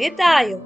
Вітаю!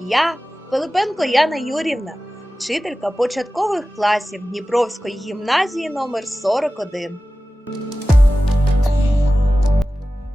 Я Пилипенко Яна Юрівна, вчителька початкових класів Дніпровської гімназії номер 41.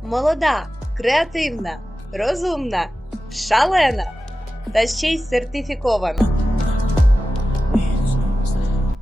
Молода, креативна, розумна, шалена та ще й сертифікована.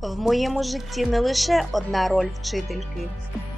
В моєму житті не лише одна роль вчительки.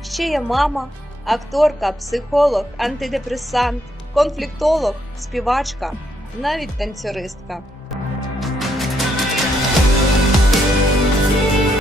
Ще є мама, акторка, психолог, антидепресант, конфліктолог, співачка, навіть танцюристка.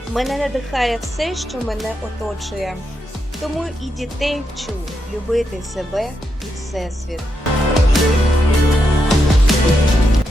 Мене надихає все, що мене оточує. Тому і дітей вчу любити себе і всесвіт.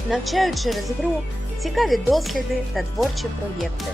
Навчаю через гру, цікаві досліди та творчі проєкти.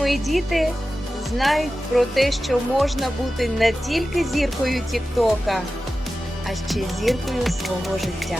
Мої діти знають про те, що можна бути не тільки зіркою Тіктока, а ще зіркою свого життя.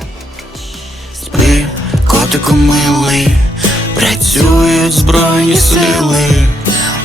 Спи, котику милий, працюють збройні сили,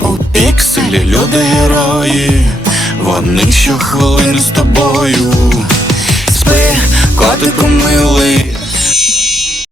у пікселі люди герої, вони щохвилини з тобою. Спи, котику милий,